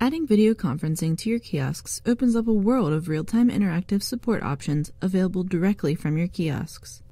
Adding video conferencing to your kiosks opens up a world of real-time interactive support options available directly from your kiosks.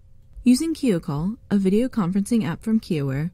Using KioCall, a video conferencing app from KioWare,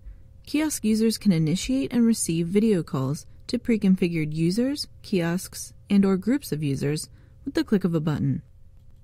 kiosk users can initiate and receive video calls to pre-configured users, kiosks, and or groups of users with the click of a button.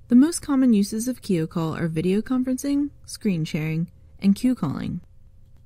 The most common uses of KioCall are video conferencing, screen sharing, and queue calling.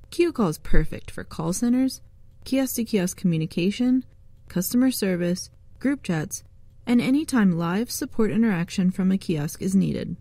KioCall is perfect for call centers, kiosk to kiosk communication, customer service, group chats, and anytime live support interaction from a kiosk is needed.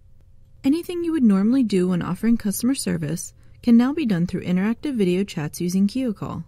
Anything you would normally do when offering customer service can now be done through interactive video chats using KioCall.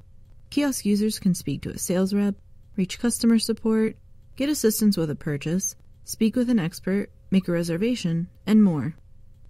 Kiosk users can speak to a sales rep, reach customer support, get assistance with a purchase, speak with an expert, make a reservation, and more.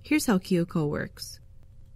Here's how KioCall works.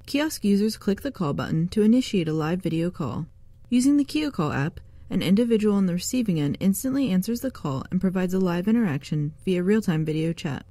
Kiosk users click the call button to initiate a live video call. Using the KioCall app, an individual on the receiving end instantly answers the call and provides a live interaction via real-time video chat.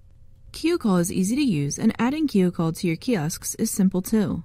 KioCall is easy to use and adding KioCall to your kiosks is simple too.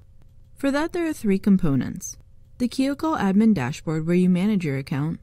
For that there are three components. The KioCall admin dashboard where you manage your account,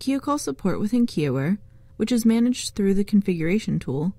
KioCall support within KioWare, which is managed through the configuration tool,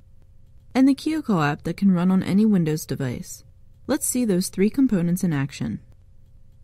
and the KioCall app that can run on any Windows device. Let's see those three components in action.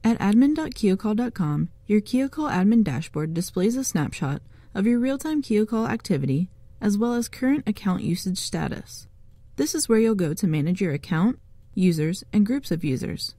At admin.kiocall.com, your KioCall admin dashboard displays a snapshot of your real-time KioCall activity as well as current account usage status. This is where you'll go to manage your account, users, and groups of users.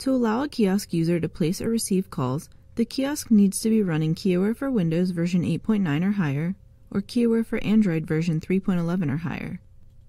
To allow a kiosk user to place or receive calls, the kiosk needs to be running KioWare for Windows version 8.9 or higher, or KioWare for Android version 3.11 or higher.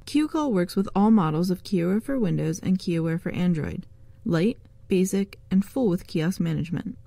KioCall works with all models of KioWare for Windows and KioWare for Android, light, basic, and full with kiosk management.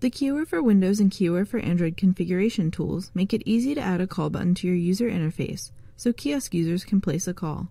The KioWare for Windows and KioWare for Android configuration tools make it easy to add a call button to your user interface so kiosk users can place a call.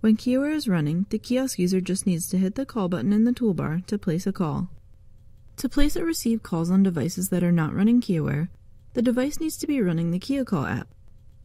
When KioWare is running, the kiosk user just needs to hit the call button in the toolbar to place a call. To place or receive calls on devices that are not running KioWare, the device needs to be running the KioCall app.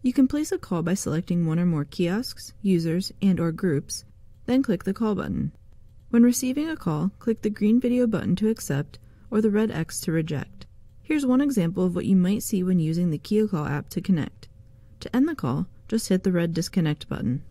You can place a call by selecting one or more kiosks, users, and or groups, then click the call button. When receiving a call, click the green video button to accept or the red X to reject. Here's one example of what you might see when using the KioCall app to connect. To end the call, just hit the red disconnect button.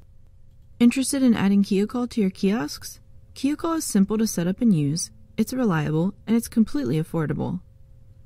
Interested in adding KioCall to your kiosks? KioCall is simple to set up and use, it's reliable, and it's completely affordable.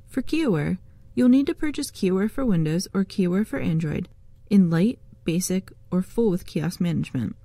For KioWare, you'll need to purchase KioWare for Windows or KioWare for Android in light, basic, or full with kiosk management.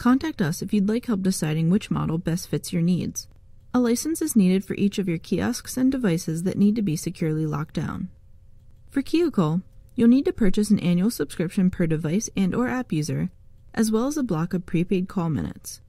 Contact us if you'd like help deciding which model best fits your needs. A license is needed for each of your kiosks and devices that need to be securely locked down. For KioCall, you'll need to purchase an annual subscription per device and or app user, as well as a block of prepaid call minutes.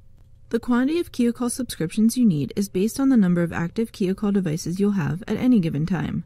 The quantity of KioCall subscriptions you need is based on the number of active KioCall devices you'll have at any given time.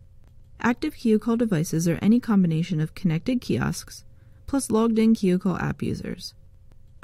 Active KioCall devices are any combination of connected kiosks plus logged in KioCall app users.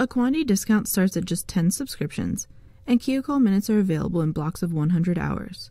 A quantity discount starts at just 10 subscriptions, and KioCall minutes are available in blocks of 100 hours.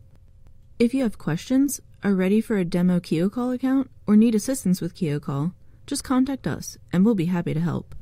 If you have questions, are ready for a demo KioCall account, or need assistance with KioCall, just contact us and we'll be happy to help.